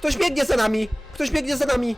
Ktoś biegnie za nami! Ktoś biegnie za nami!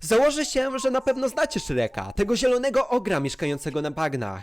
Założę się, że na pewno znacie Shreka, tego zielonego ogra mieszkającego na bagnach,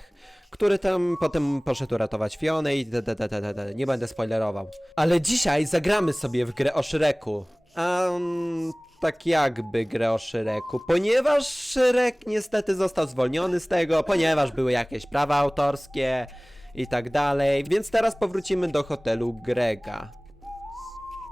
który tam potem poszedł ratować Fionę i d, d, d, d, d, d. nie będę spoilerował. Ale dzisiaj zagramy sobie w grę o Shreku. Um, tak jakby grę o Shreku, ponieważ Shrek niestety został zwolniony z tego, ponieważ były jakieś prawa autorskie i tak dalej, więc teraz powrócimy do hotelu Grega.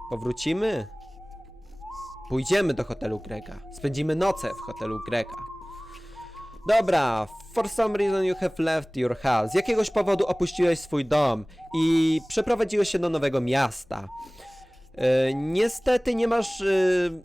Powrócimy? Pójdziemy do hotelu Grega. Spędzimy noce w hotelu Grega. Dobra, for some reason you have left your house. Z jakiegoś powodu opuściłeś swój dom i przeprowadziłeś się do nowego miasta. E, niestety nie masz, e,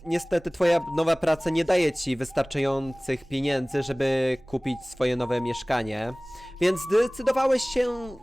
niestety twoja nowa praca nie daje ci wystarczających pieniędzy, żeby kupić swoje nowe mieszkanie, więc zdecydowałeś się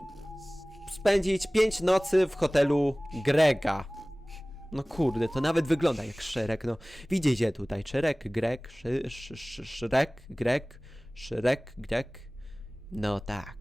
spędzić 5 nocy w hotelu Grega. No kurde, to nawet wygląda jak Szerek, no. Widzicie tutaj, Szerek, Greg, szy, szy, szy, Szrek, Greg, Szrek, Greg. No tak.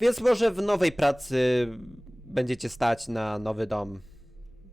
Więc może w nowej pracy będziecie stać na nowy dom.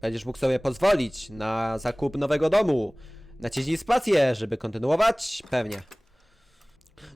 Będziesz mógł sobie pozwolić na zakup nowego domu. Naciśnij spację, żeby kontynuować? Pewnie.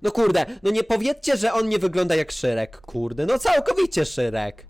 No kurde, no nie powiedzcie, że on nie wygląda jak Szyrek, kurde, no całkowicie Szyrek.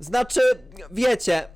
Znaczy, wiecie,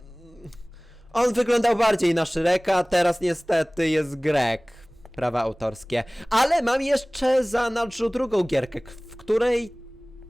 on wyglądał bardziej na Szyreka, teraz niestety jest Grek. Prawa autorskie. Ale mam jeszcze za nadrzu drugą gierkę, w której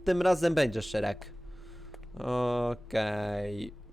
tym razem będzie Szyrek. Okej.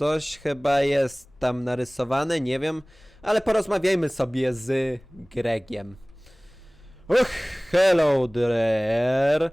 Coś chyba jest tam narysowane, nie wiem, ale porozmawiajmy sobie z Gregiem. Och, hello there.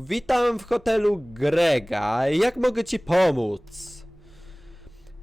Witam w hotelu Grega. Jak mogę ci pomóc?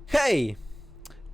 Hej,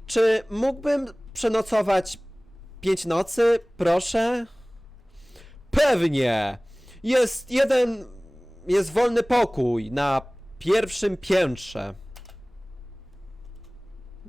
czy mógłbym przenocować pięć nocy, proszę? Pewnie. Jest jeden, jest wolny pokój na pierwszym piętrze.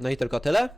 No i tylko tyle?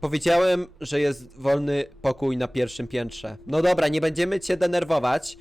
Powiedziałem, że jest wolny pokój na pierwszym piętrze. No dobra, nie będziemy cię denerwować.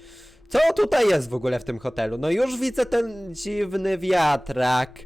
Co tutaj jest w ogóle w tym hotelu? No już widzę ten dziwny wiatrak,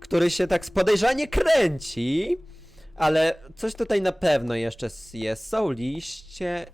który się tak podejrzanie kręci. Ale coś tutaj na pewno jeszcze jest. Są liście,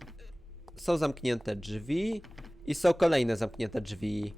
są zamknięte drzwi i są kolejne zamknięte drzwi.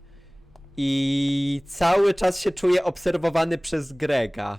I cały czas się czuję obserwowany przez Grega.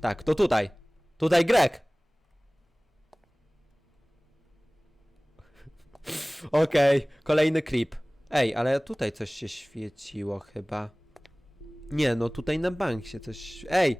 Tak, to tutaj. Tutaj Greg. Okej, kolejny creep. Ej, ale tutaj coś się świeciło chyba. Nie, no tutaj na bank się coś... Ej!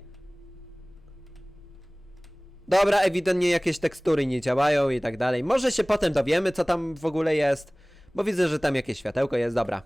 Dobra, ewidentnie jakieś tekstury nie działają i tak dalej. Może się potem dowiemy, co tam w ogóle jest. Bo widzę, że tam jakieś światełko jest, dobra.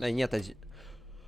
Ej, nie te...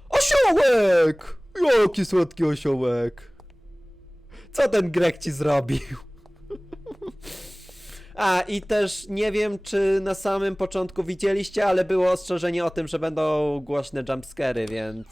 Osiołek! Jaki słodki osiołek. Co ten Grek ci zrobił? A, i też nie wiem, czy na samym początku widzieliście, ale było ostrzeżenie o tym, że będą głośne jumpscary, więc...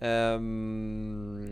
Em,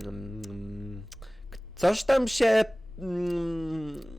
coś tam się... mm,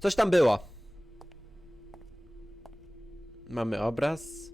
Coś tam było. Mamy obraz.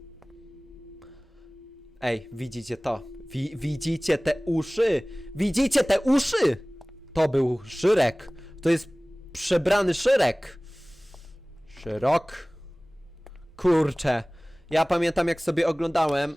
Ej, widzicie to? Wi widzicie te uszy? Widzicie te uszy? To był Szyrek. To jest przebrany Szyrek. Szyrok. Kurczę. Ja pamiętam jak sobie oglądałem.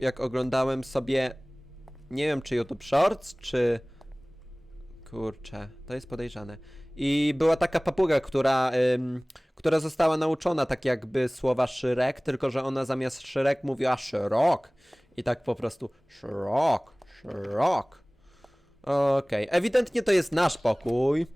Jak oglądałem sobie. Nie wiem czy YouTube Shorts, czy. Kurczę, to jest podejrzane. I była taka papuga, która, ym, która została nauczona tak jakby słowa Szyrek, tylko że ona zamiast Szyrek mówiła Szyrok. I tak po prostu Szyrok, Szyrok. Okej, ewidentnie to jest nasz pokój,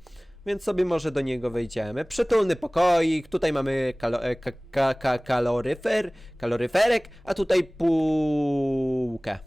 więc sobie może do niego wejdziemy. Przytulny pokoik, tutaj mamy kalo, e, ka, ka, ka, kaloryfer, kaloryferek, a tutaj półkę.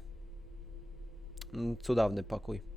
Mm, Cudowny pokój.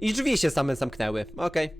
I drzwi się same zamknęły. Okej.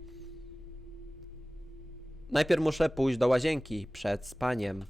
Najpierw muszę pójść do łazienki przed spaniem.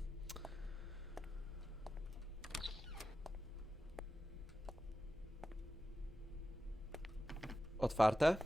Otwarte.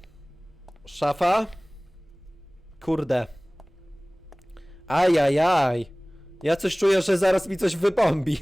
Szafa. Kurde. Ajajaj. Ja coś czuję, że zaraz mi coś wypombi.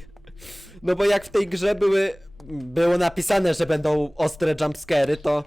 No bo jak w tej grze były... Było napisane, że będą ostre jumpscary, to...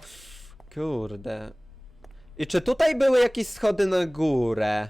Kurde. I czy tutaj były jakieś schody na górę?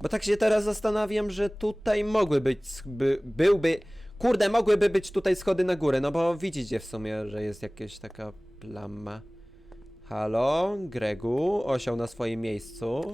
Bo tak się teraz zastanawiam, że tutaj mogły być... By, byłby... Kurde, mogłyby być tutaj schody na górę, no bo widzicie w sumie, że jest jakaś taka plama. Halo, Gregu, osioł na swoim miejscu.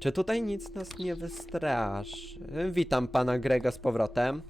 Czy tutaj nic nas nie wystraszy? Witam pana Grega z powrotem.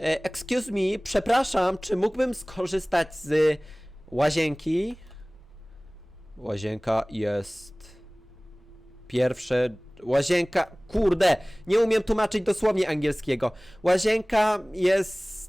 E, excuse me, przepraszam, czy mógłbym skorzystać z łazienki? Łazienka jest. Pierwsze. Łazienka. Kurde, nie umiem tłumaczyć dosłownie angielskiego. Łazienka jest.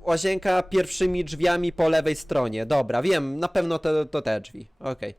Łazienka pierwszymi drzwiami po lewej stronie. Dobra, wiem, na pewno to, to te drzwi. Okej.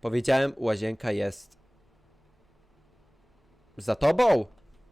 Powiedziałem, łazienka jest. Za tobą?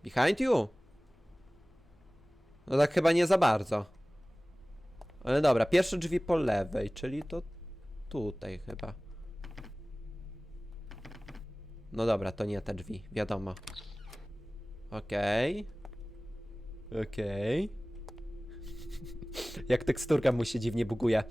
Behind you? No tak chyba nie za bardzo. Ale dobra, pierwsze drzwi po lewej, czyli to tutaj chyba. No dobra, to nie te drzwi, wiadomo. Okej. Okej. Jak teksturka mu się dziwnie buguje.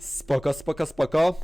Spoko, spoko, spoko.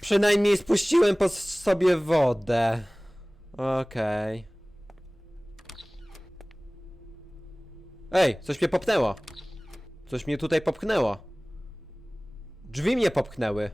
Przynajmniej spuściłem po sobie wodę. Okej. Ej, coś mnie popchnęło. Coś mnie tutaj popchnęło. Drzwi mnie popchnęły.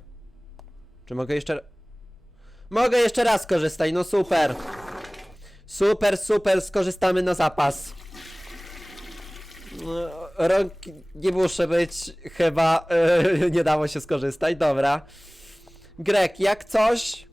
Czy mogę jeszcze... Mogę jeszcze raz korzystać, no super. Super, super, skorzystamy na zapas. No, Rąk nie muszę być, chyba e, nie dało się skorzystać, dobra. Greg, jak coś...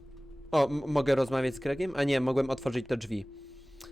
O, mogę rozmawiać z Gregiem? A nie, mogłem otworzyć te drzwi.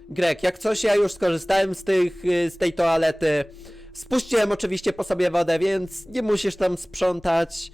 Greg, jak coś, ja już skorzystałem z, tych, y, z tej toalety. Spuściłem oczywiście po sobie wodę, więc nie musisz tam sprzątać.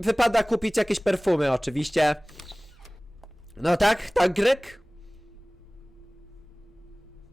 Wypada kupić jakieś perfumy, oczywiście. No tak, tak, Greg?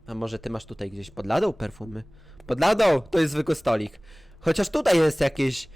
A może ty masz tutaj gdzieś pod ladą perfumy? Pod ladą to jest zwykły stolik. Chociaż tutaj jest jakieś...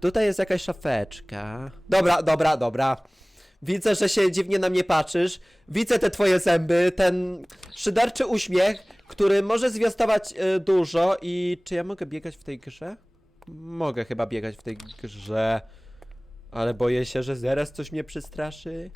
Tutaj jest jakaś szafeczka. Dobra, dobra, dobra. Widzę, że się dziwnie na mnie patrzysz. Widzę te twoje zęby, ten szyderczy uśmiech, który może zwiastować y, dużo i czy ja mogę biegać w tej grze? Mogę chyba biegać w tej grze. Ale boję się, że zaraz coś mnie przestraszy.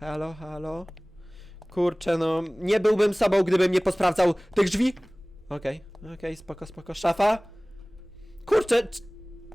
Halo, halo. Kurczę, no, nie byłbym sobą, gdybym nie posprawdzał tych drzwi. Okej, okej, spoko, spoko. Szafa? Kurczę,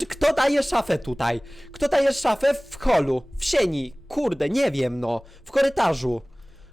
kto daje szafę tutaj? Kto daje szafę w holu, w sieni? Kurde, nie wiem, no. W korytarzu.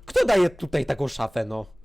Kto daje tutaj taką szafę, no?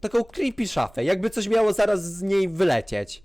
Taką creepy szafę, jakby coś miało zaraz z niej wylecieć.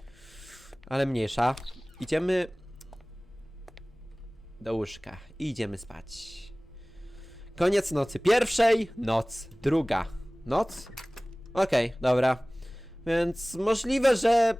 Ale mniejsza. Idziemy do łóżka i idziemy spać. Koniec nocy pierwszej, noc druga. Noc? Okej, dobra. Więc możliwe, że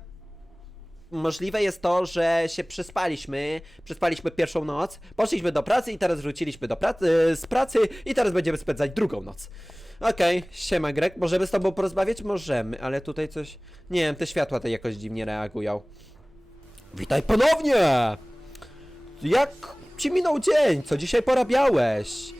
Możliwe jest to, że się przespaliśmy, przespaliśmy pierwszą noc, poszliśmy do pracy i teraz wróciliśmy do pracy, z pracy i teraz będziemy spędzać drugą noc. Okej, siema Greg, możemy z tobą porozmawiać? Możemy, ale tutaj coś... Nie wiem, te światła te jakoś dziwnie reagują. Witaj ponownie! Jak ci minął dzień? Co dzisiaj porabiałeś?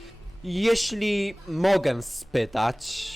Jeśli mogę spytać...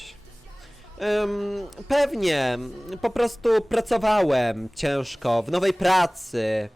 Pewnie, po prostu pracowałem ciężko w nowej pracy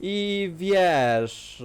i wiesz,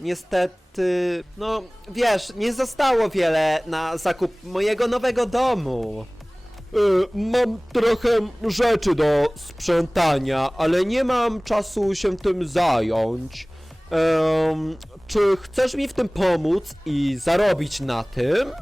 niestety, no wiesz, nie zostało wiele na zakup mojego nowego domu. mam trochę rzeczy do sprzątania, ale nie mam czasu się tym zająć. czy chcesz mi w tym pomóc i zarobić na tym?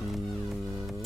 Mm,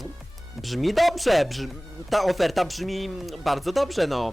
Brzmi dobrze, brzmi, ta oferta brzmi bardzo dobrze, no.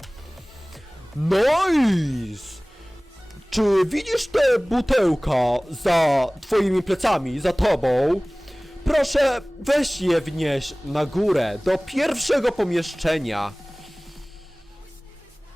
Nice! Czy widzisz tę butełka za twoimi plecami, za tobą? Proszę, weź je wnieś na górę, do pierwszego pomieszczenia.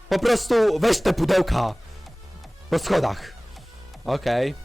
Po prostu weź te pudełka po schodach. Okej.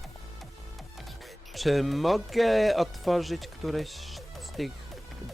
Czy mogę otworzyć któreś z tych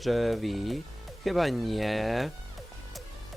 drzwi? Chyba nie.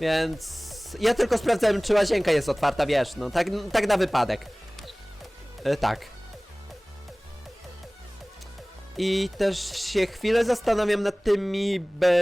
Więc. Ja tylko sprawdzałem, czy łazienka jest otwarta, wiesz, no tak, tak na wypadek. E, tak. I też się chwilę zastanawiam nad tymi be...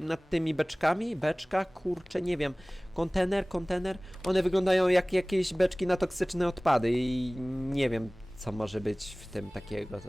nad tymi beczkami, beczka, kurczę, nie wiem. Kontener, kontener, one wyglądają jak jakieś beczki na toksyczne odpady i nie wiem, co może być w tym takiego.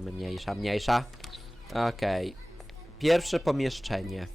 Mniejsza, mniejsza. Okej. Pierwsze pomieszczenie.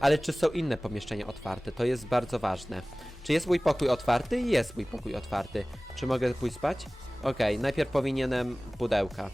Ale czy są inne pomieszczenia otwarte? To jest bardzo ważne. Czy jest mój pokój otwarty? Jest mój pokój otwarty. Czy mogę pójść spać? Okej, najpierw powinienem pudełka.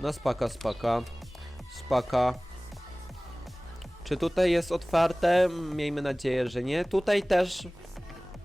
No spoko, spoko. Spoko. Czy tutaj jest otwarte? Miejmy nadzieję, że nie. Tutaj też.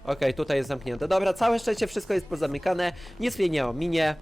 Okej, tutaj jest zamknięte. Dobra, całe szczęście, wszystko jest pozamykane. Nic mnie nie ominie.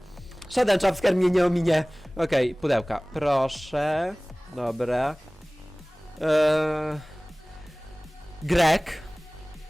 Żaden jumpscare mnie nie ominie. Okej, pudełka. Proszę. Dobra. Eee... Greg,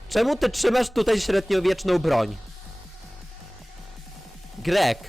czemu ty trzymasz tutaj średniowieczną broń? Greg,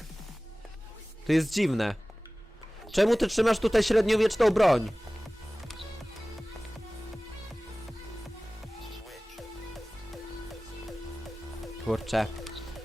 to jest dziwne. Czemu ty trzymasz tutaj średniowieczną broń? Kurczę.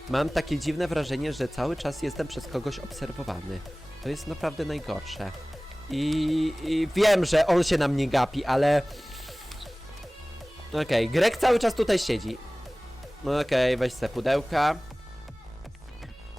Mam takie dziwne wrażenie, że cały czas jestem przez kogoś obserwowany. To jest naprawdę najgorsze. I, i wiem, że on się na mnie gapi, ale... Okej, Greg cały czas tutaj siedzi. Okej, weź se pudełka.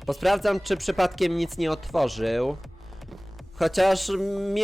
Posprawdzam, czy przypadkiem nic nie otworzył. Chociaż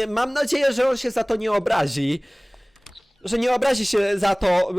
mam nadzieję, że on się za to nie obrazi. Że nie obrazi się za to,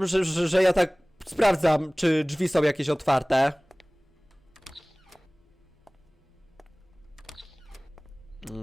e, że, że, że ja tak sprawdzam, czy drzwi są jakieś otwarte.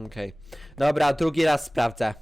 Okej. Dobra, drugi raz sprawdzę.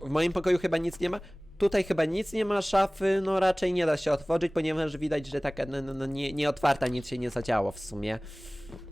W, moim pokoju chyba nic nie ma. Tutaj chyba nic nie ma, szafy no raczej nie da się otworzyć, ponieważ widać, że taka no, no, no, nie, nie otwarta, nic się nie zadziało w sumie.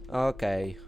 Okej.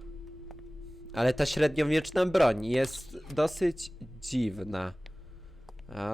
Ale ta średniowieczna broń jest dosyć dziwna.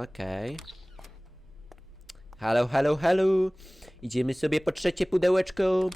Okej. Halo, halo, halo. Idziemy sobie po trzecie pudełeczko.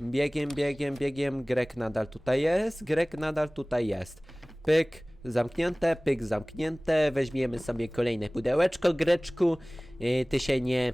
Biegiem, biegiem, biegiem. Grek nadal tutaj jest. Grek nadal tutaj jest. Pyk, zamknięte, pyk, zamknięte. Weźmiemy sobie kolejne pudełeczko, Greczku. Yy, ty się nie...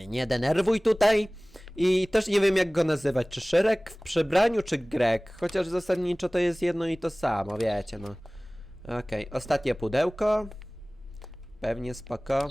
yy, nie denerwuj tutaj. I też nie wiem jak go nazywać, czy Szerek w przebraniu, czy Grek. Chociaż zasadniczo to jest jedno i to samo, wiecie no. Okej, ostatnie pudełko. Pewnie spoko.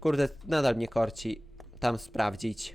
Kurde, nadal mnie korci tam sprawdzić.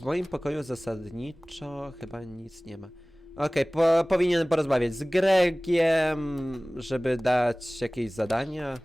W moim pokoju zasadniczo chyba nic nie ma. Okej, okay, po, powinienem porozmawiać z Gregiem, żeby dać jakieś zadania.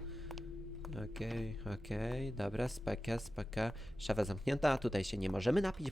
Okej, okay, okej, okay, dobra, spaka, spaka. Szafa zamknięta, tutaj się nie możemy napić.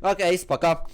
Okej, okay, spoko.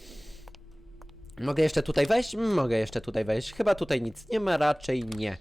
Mogę jeszcze tutaj wejść? Mm, mogę jeszcze tutaj wejść. Chyba tutaj nic nie ma, raczej nie.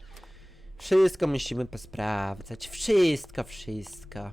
Wszystko musimy posprawdzać. Wszystko, wszystko.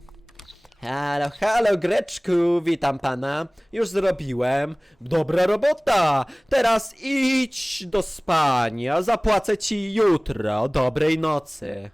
Halo, halo, Greczku, witam pana. Już zrobiłem. Dobra robota. Teraz idź do spania. Zapłacę ci jutro. Dobrej nocy.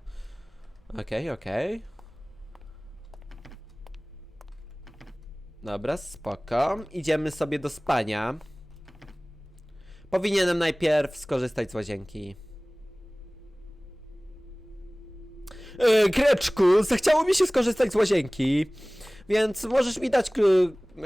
Okej, okej. Dobra, spoko. Idziemy sobie do spania. Powinienem najpierw skorzystać z łazienki. E, Greczku, zachciało mi się skorzystać z łazienki, więc możesz mi dać...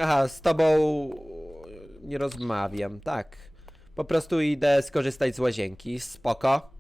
Aha, z tobą nie rozmawiam, tak. Po prostu idę skorzystać z łazienki, spoko.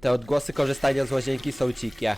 Te odgłosy korzystania z łazienki są dzikie.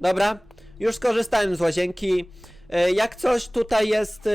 Dobra, już skorzystałem z łazienki. E, Jak coś tutaj jest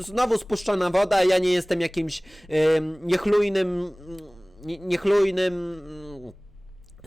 znowu spuszczona woda, ja nie jestem jakimś ym, niechlujnym, nie, niechlujnym, mm,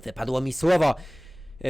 wypadło mi słowo, yy,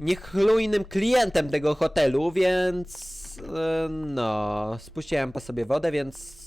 niechlujnym klientem tego hotelu, więc yy, no, spuściłem po sobie wodę, więc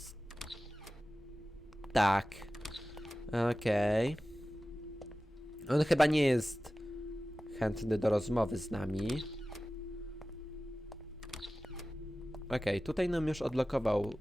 tak, okej. On chyba nie jest chętny do rozmowy z nami. Okej, tutaj nam już odblokował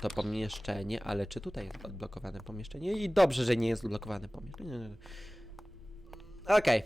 to pomieszczenie, ale czy tutaj jest odblokowane pomieszczenie? I dobrze, że nie jest odblokowane pomieszczenie. Okej.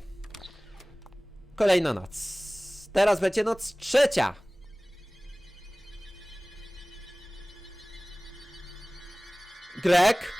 Kolejna noc. Teraz będzie noc trzecia. Greg?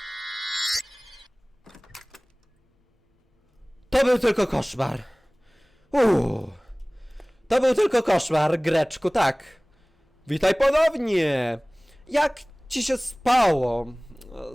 To był tylko koszmar. Uuu. To był tylko koszmar, Greczku, tak. Witaj ponownie. Jak ci się spało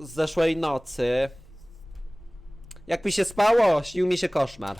z zeszłej nocy? Jak mi się spało? Śnił mi się koszmar.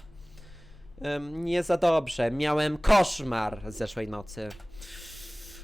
Nie za dobrze. Miałem koszmar z zeszłej nocy.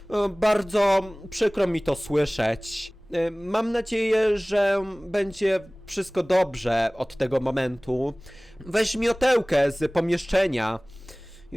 E, Bardzo przykro mi to słyszeć. E, Mam nadzieję, że będzie wszystko dobrze od tego momentu. Weź miotełkę z pomieszczenia.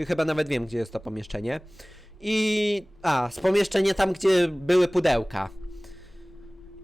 Chyba nawet wiem, gdzie jest to pomieszczenie. I. A, z pomieszczenia tam, gdzie były pudełka.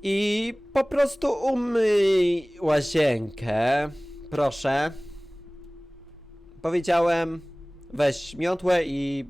I po prostu umyj łazienkę. Proszę. Powiedziałem, weź miotłę i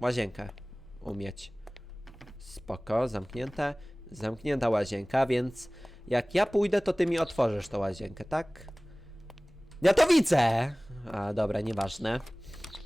łazienkę umieć. Spoko, zamknięte. Zamknięta łazienka, więc jak ja pójdę, to ty mi otworzysz tą łazienkę, tak? Ja to widzę! A dobra, nieważne.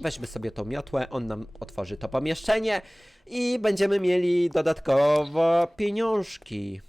Weźmy sobie tą miotłę, on nam otworzy to pomieszczenie i będziemy mieli dodatkowo pieniążki.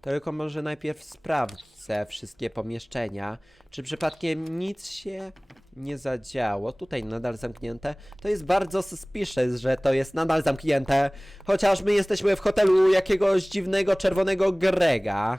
Tylko może najpierw sprawdzę wszystkie pomieszczenia, czy przypadkiem nic się nie zadziało. Tutaj nadal zamknięte. To jest bardzo suspicious, że to jest nadal zamknięte, chociaż my jesteśmy w hotelu jakiegoś dziwnego czerwonego Grega.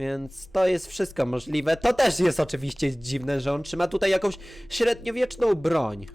Więc to jest wszystko możliwe. To też jest oczywiście dziwne, że on trzyma tutaj jakąś średniowieczną broń.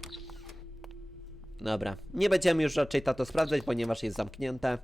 Dobra, nie będziemy już raczej tato sprawdzać, ponieważ jest zamknięte.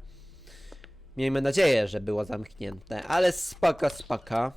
Miejmy nadzieję, że było zamknięte, ale spoko, spoko.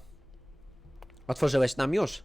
Otworzyłeś nam już?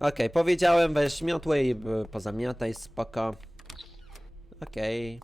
Okej, powiedziałem, weź miotłę i y, pozamiataj, spoko. Okej.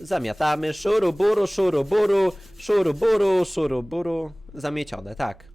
Zamiatamy, szuru, buru, szuru, buru, szuru, buru, szuru, buru. Zamiecione, tak.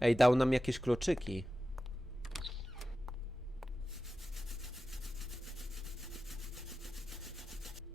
Ej, dał nam jakieś kluczyki.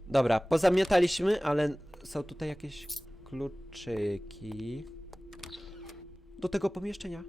Dobra, pozamiataliśmy, ale są tutaj jakieś kluczyki. Do tego pomieszczenia.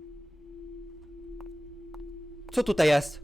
Co tutaj jest?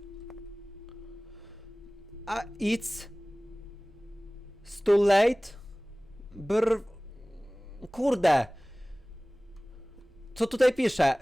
A it's too late? Brr. Kurde. Co tutaj pisze?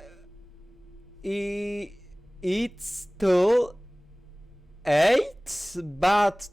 I it's too eight, but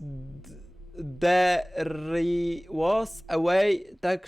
there was a way tak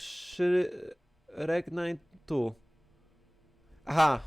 Regnite tu. Aha.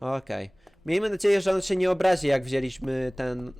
Okej. Miejmy nadzieję, że on się nie obrazi, jak wzięliśmy ten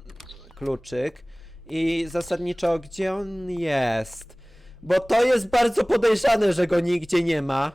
kluczyk. I zasadniczo, gdzie on jest? Bo to jest bardzo podejrzane, że go nigdzie nie ma.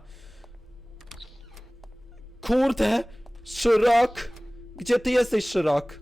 Kurde! Szyrok! Gdzie ty jesteś, Szyrok?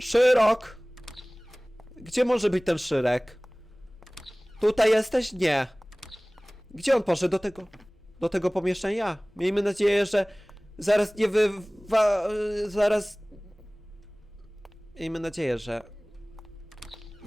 Szyrok! Gdzie może być ten Szyrek? Tutaj jesteś? Nie. Gdzie on poszedł? Do tego... Do tego pomieszczenia? Miejmy nadzieję, że zaraz nie wywa... Zaraz... Miejmy nadzieję, że...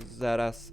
Zaraz...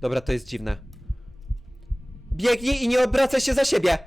Dobra, to jest dziwne. Biegnij i nie obracaj się za siebie!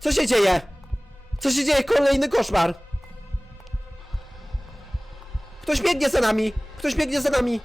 Co się dzieje? Co się dzieje? Kolejny koszmar! Ktoś biegnie za nami! Ktoś biegnie za nami!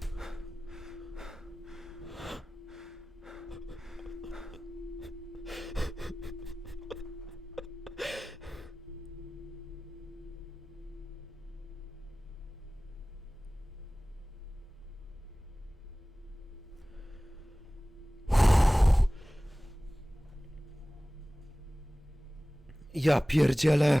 Ja pierdzielę.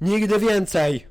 Nigdy więcej.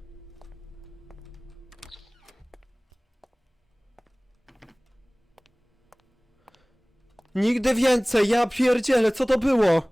Nigdy więcej, ja pierdzielę, co to było?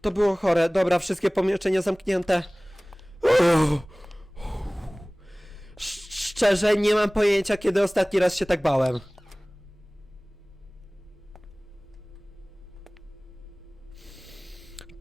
To było chore. Dobra, wszystkie pomieszczenia zamknięte. Uff. Sz- Szczerze, nie mam pojęcia, kiedy ostatni raz się tak bałem.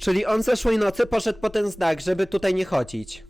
Czyli on zeszłej nocy poszedł po ten znak, żeby tutaj nie chodzić.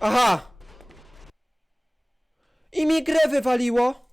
Aha! grę wywaliło?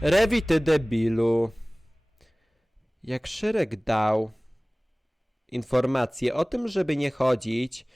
Rewi ty debilu. Jak Szyrek dał informację o tym, żeby nie chodzić,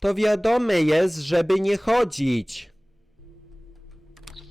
to wiadome jest, żeby nie chodzić.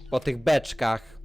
Po tych beczkach.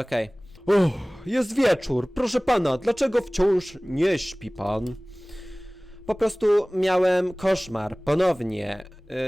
Okej. Okay. jest wieczór. Proszę pana, dlaczego wciąż nie śpi pan? Po prostu miałem koszmar. Ponownie.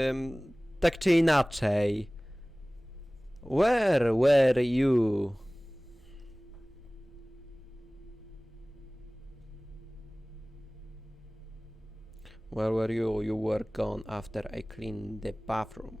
Ym, tak czy inaczej. Where were you? Where were you? You were gone after I cleaned the bathroom.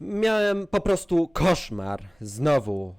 Miałem po prostu koszmar. Znowu.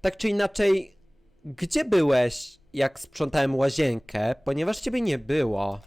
Tak czy inaczej, gdzie byłeś, jak sprzątałem łazienkę, ponieważ ciebie nie było?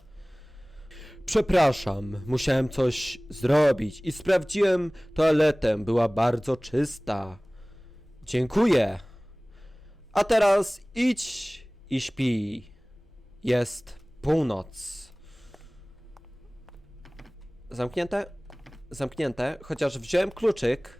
Przepraszam, musiałem coś zrobić i sprawdziłem toaletę, była bardzo czysta. Dziękuję. A teraz idź i śpi. Jest północ. Zamknięte? Zamknięte, chociaż wziąłem kluczyk,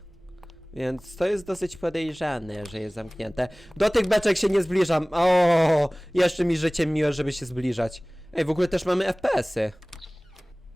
więc to jest dosyć podejrzane, że jest zamknięte. Do tych beczek się nie zbliżam. O, jeszcze mi życie miłe, żeby się zbliżać. Ej, w ogóle też mamy FPS-y.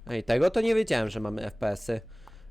Ej, tego to nie wiedziałem, że mamy FPS-y.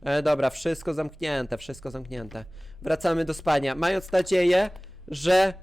E, dobra, wszystko zamknięte, wszystko zamknięte. Wracamy do spania, mając nadzieję, że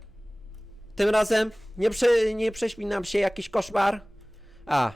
tym razem nie, prze, nie prześpi nam się jakiś koszmar. A,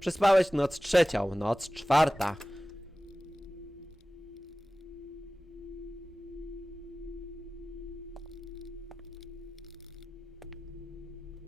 przespałeś noc trzecią, noc czwarta.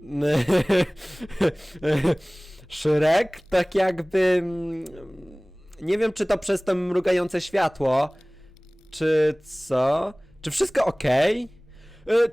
Szrek, tak jakby. mm, Nie wiem, czy to przez to mrugające światło, czy co? Czy wszystko ok?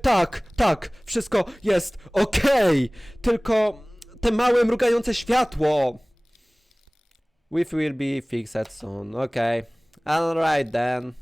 Tak, tak, wszystko jest ok. Tylko te małe mrugające światło. We will be fixed soon. Okej. Alright then.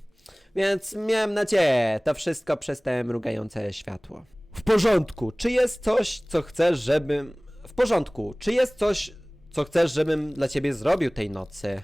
Więc miałem nadzieję, to wszystko przez te mrugające światło. W porządku. Czy jest coś, co chcesz, żebym. W porządku. Czy jest coś, co chcesz, żebym dla ciebie zrobił tej nocy?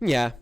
Nie.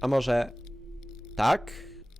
A może. Tak?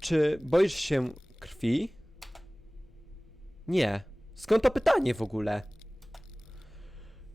Czy boisz się krwi? Nie. Skąd to pytanie w ogóle?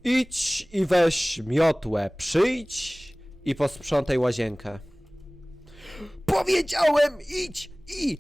Idź i weź miotłę. Przyjdź i posprzątaj łazienkę. Powiedziałem idź i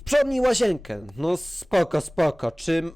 sprzątnij łazienkę. No spoko, spoko. Czym...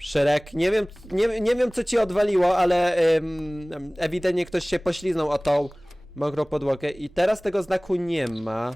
Szereg, nie wiem, nie, nie wiem co ci odwaliło, ale ym, ewidentnie ktoś się pośliznął o tą mokrą podłogę i teraz tego znaku nie ma.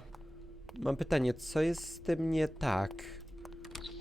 Mam pytanie, co jest z tym nie tak?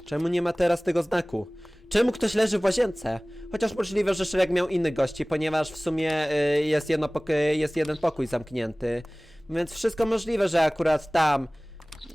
Czemu nie ma teraz tego znaku? Czemu ktoś leży w łazience? Chociaż możliwe, że Szereg miał innych gości, ponieważ w sumie y, jest, jedno jest jeden pokój zamknięty. Więc wszystko możliwe, że akurat tam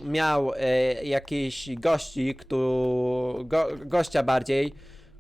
miał y, jakiś gości, kto, go, gościa bardziej,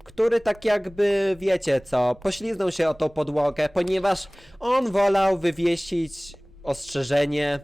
który tak jakby, wiecie co, pośliznął się o tą podłogę, ponieważ on wolał wywiesić ostrzeżenie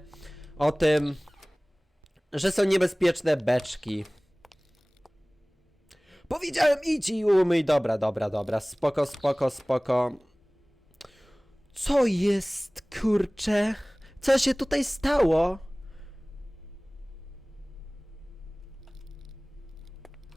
o tym, że są niebezpieczne beczki. Powiedziałem idź i umyj. Dobra, dobra, dobra. Spoko, spoko, spoko. Co jest, kurcze? Co się tutaj stało?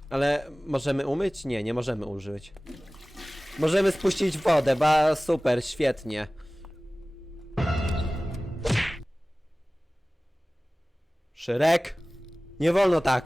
Ale możemy umyć? Nie, nie możemy użyć. Możemy spuścić wodę, ba super, świetnie. Szyrek? Nie wolno tak.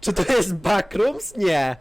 Czy to jest backrooms? Nie.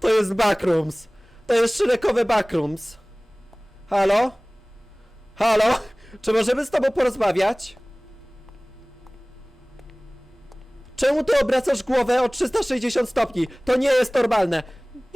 To jest backrooms. To jest szerekowe backrooms. Halo? Halo? Czy możemy z tobą porozmawiać? Czemu ty obracasz głowę o 360 stopni? To nie jest normalne.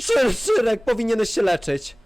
Szyr, Szyrek, powinieneś się leczyć.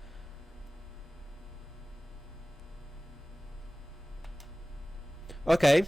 Okej.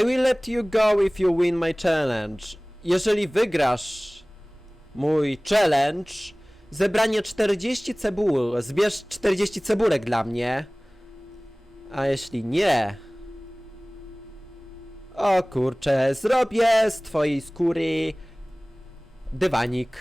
I will let you go if you win my challenge. Jeżeli wygrasz mój challenge, Zebranie 40 cebul. Zbierz 40 cebulek dla mnie. A jeśli nie... O kurczę, zrobię z twojej skóry dywanik.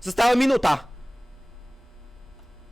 Została minuta.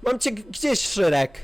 Mam cię gdzieś, Szyrek.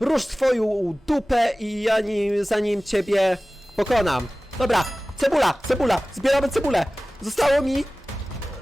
Rusz twoją dupę i ja nim, zanim ciebie pokonam. Dobra, cebula, cebula, zbieramy cebulę. Zostało mi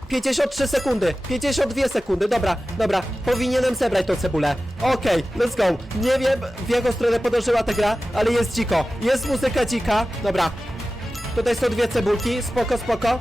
53 sekundy, 52 sekundy, dobra, dobra, powinienem zebrać tą cebulę. Okej, let's go. Nie wiem w jaką stronę podążyła ta gra, ale jest dziko. Jest muzyka dzika, dobra. Tutaj są dwie cebulki, spoko, spoko.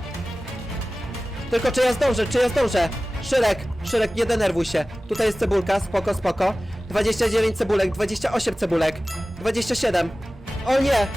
Tylko czy ja zdążę, czy ja zdążę? Szyrek, Szyrek, nie denerwuj się. Tutaj jest cebulka, spoko, spoko. 29 cebulek, 28 cebulek, 27. O nie!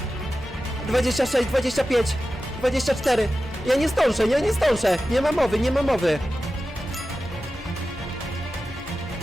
26, 25, 24. Ja nie zdążę, ja nie zdążę. Nie ma mowy, nie ma mowy.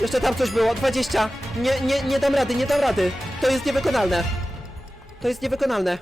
Jeszcze tam coś było, 20. Nie, nie, nie dam rady, nie dam rady. To jest niewykonalne. To jest niewykonalne.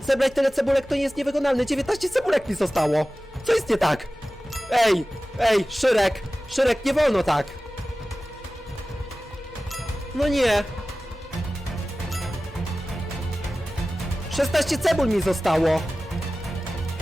Zebrać tyle cebulek to nie jest niewykonalne. 19 cebulek mi zostało. Co jest nie tak? Ej, ej, Szyrek, Szyrek, nie wolno tak. No nie. 16 cebul mi zostało.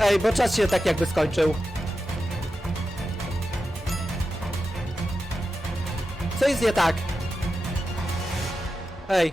Ej, bo czas się tak jakby skończył. Co jest nie tak? Ej.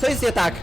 Co jest nie tak?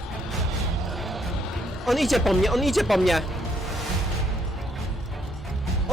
On idzie po mnie, on idzie po mnie.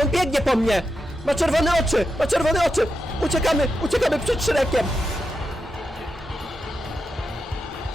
On biegnie po mnie. Ma czerwone oczy, ma czerwone oczy. Uciekamy, uciekamy przed Szrekiem.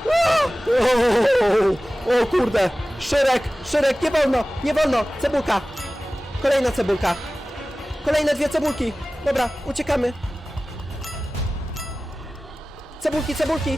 O, o, kurde. Szyrek, Szyrek, nie wolno, nie wolno. Cebulka. Kolejna cebulka. Kolejne dwie cebulki. Dobra, uciekamy. Cebulki, cebulki.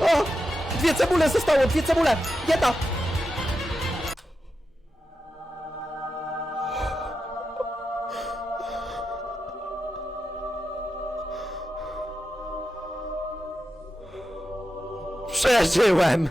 O! Dwie cebule zostało, dwie cebule! Jedna! Przeżyłem!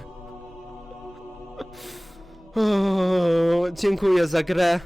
Dziękuję za grę.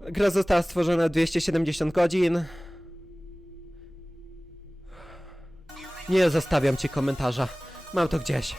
Gra została stworzona 270 godzin. Nie zostawiam ci komentarza. Mam to gdzieś.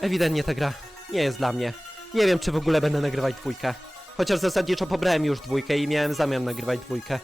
Ewidentnie ta gra nie jest dla mnie. Nie wiem, czy w ogóle będę nagrywać dwójkę. Chociaż zasadniczo pobrałem już dwójkę i miałem zamiar nagrywać dwójkę.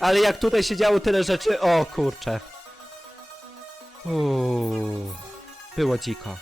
Ale jak tutaj się działo tyle rzeczy, o kurczę. Uuu, było dziko.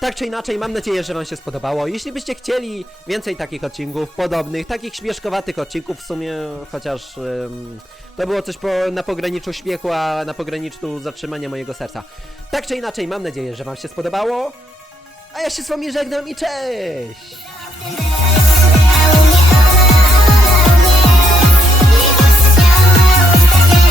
Tak czy inaczej, mam nadzieję, że wam się spodobało. Jeśli byście chcieli więcej takich odcinków, podobnych, takich śmieszkowatych odcinków w sumie, chociaż ym, to było coś po, na pograniczu śmiechu, a na pograniczu zatrzymania mojego serca. Tak czy inaczej, mam nadzieję, że wam się spodobało. A ja się z wami żegnam i cześć!